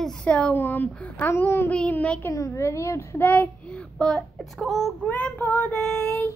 guys, so um, I'm going to be making a video today, but it's called Grandpa Day.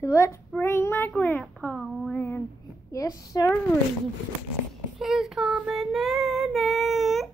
So let's bring my grandpa in. Yes, sir. He's coming in it.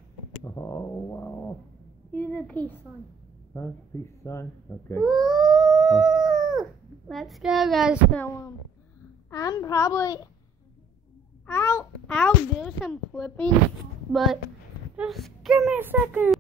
Oh, wow. Do the peace sign. Huh? Peace sign? Okay. Woo! Let's go, guys. So um, I'm probably I'll I'll do some flipping, but just give me a second.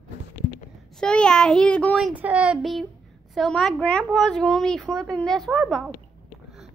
So yeah, he's going to be. So my grandpa's going to be flipping this hardball.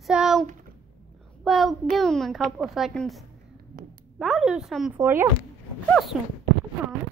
So, well, give him a couple of seconds. I'll do something for you. Trust me. Promise.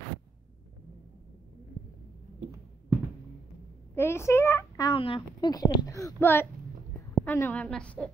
Did you see that? I don't know. Who cares? But I know I missed it.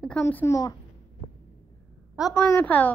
Here comes some more. Up on the pedal.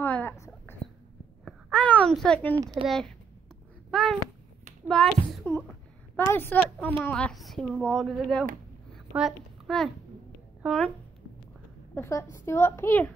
Oh, that sucks. I know I'm sucking today. But sw- but I sucked on my last two vlogs ago. But, hey, alright. Let's let's do up here.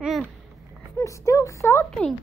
And I'm still sucking.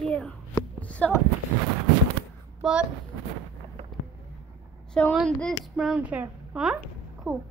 Yeah, sucks. But, so on this brown chair, huh? Cool.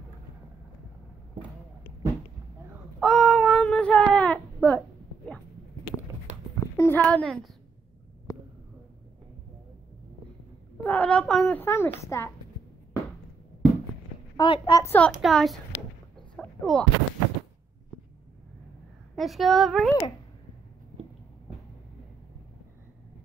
Oh, I almost had that. But, yeah. And how it ends. About up on the thermostat. Alright, that sucked, guys. Oh. Let's go over here.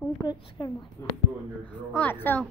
I'm good scared Alright, so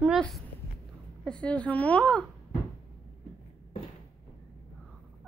I'm just let's do some more.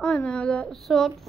I know that sucks.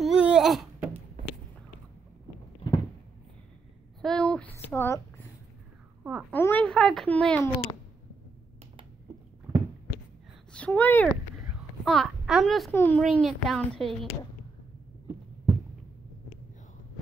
So sucks. Alright, only if I can land one. Swear. Alright, I'm just gonna bring it down to you.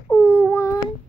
Ooh, one.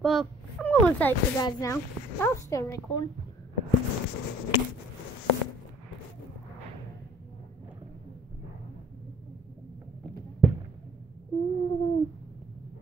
Well, I'm say to you guys now. I'll still record.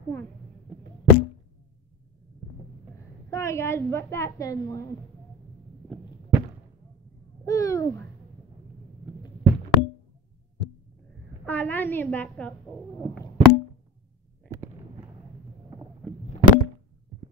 One. Sorry guys, but that didn't land. Ooh. Alright, I need to back up.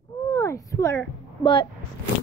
Oh, I swear. But,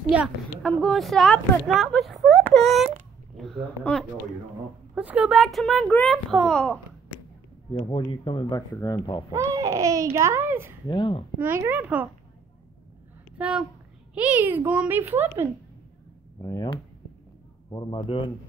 yeah, I'm going to stop, but not with flipping. What's that now? Alright. You don't know? Let's go back to my grandpa. Yeah, what are you coming back to Grandpa for? Hey, guys. Yeah. My grandpa. So, he's going to be flipping. I am. What am I doing?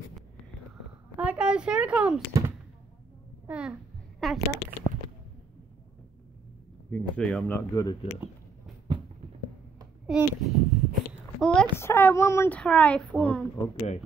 Alright, guys, here it comes. Uh, that sucks. You can see I'm not good at this. Eh. Well, let's try one more try for him. Okay.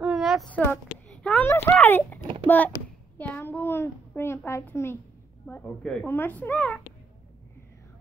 Oh, that sucked. I almost had it, but yeah, I'm going to bring it back to me. But Okay. One more snap.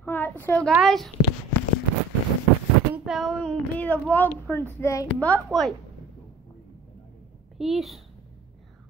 Alright, so guys, I think that will be the vlog for today. But wait. Peace.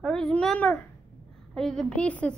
Always remember, I do the pieces.